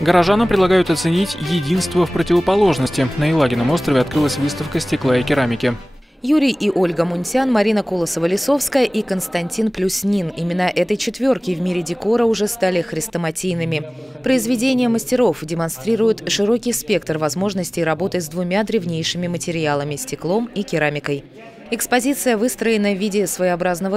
Горожанам предлагают оценить единство в противоположности. На Елагином острове открылась выставка стекла и керамики. Юрий и Ольга Мунтян, Марина Колосова-Лисовская и Константин Плюснин. Имена этой четверки в мире декора уже стали хрестоматийными. Произведения мастеров демонстрируют широкий спектр возможностей работы с двумя древнейшими материалами – стеклом и керамикой. Экспозиция выстроена в виде своеобразного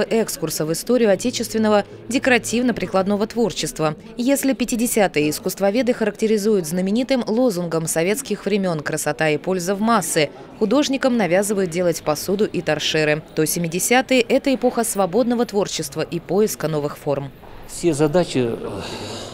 экскурса в историю отечественного декоративно-прикладного творчества. Если 50-е искусствоведы характеризуют знаменитым лозунгом советских времен «красота и польза в массы», художникам навязывают делать посуду и торшеры, то 70-е – это эпоха свободного творчества и поиска новых форм. Все задачи э,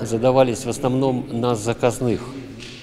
задавались в основном на заказных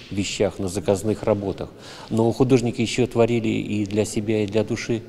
вещах, на заказных работах. Но художники еще творили и для себя, и для души.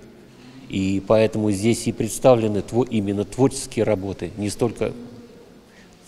И поэтому здесь и представлены именно творческие работы, не столько,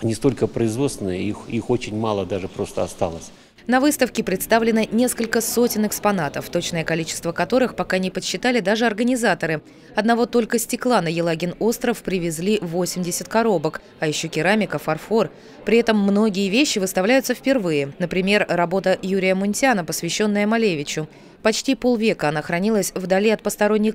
не столько производственные, их, их очень мало даже просто осталось. На выставке представлено несколько сотен экспонатов, точное количество которых пока не подсчитали даже организаторы. Одного только стекла на Елагин остров привезли 80 коробок, а еще керамика, фарфор. При этом многие вещи выставляются впервые. Например, работа Юрия Мунтяна, посвященная Малевичу. Почти полвека она хранилась вдали от посторонних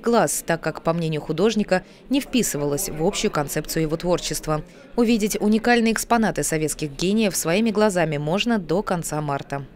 глаз, так как, по мнению художника, не вписывалась в общую концепцию его творчества. Увидеть уникальные экспонаты советских гениев своими глазами можно до конца марта.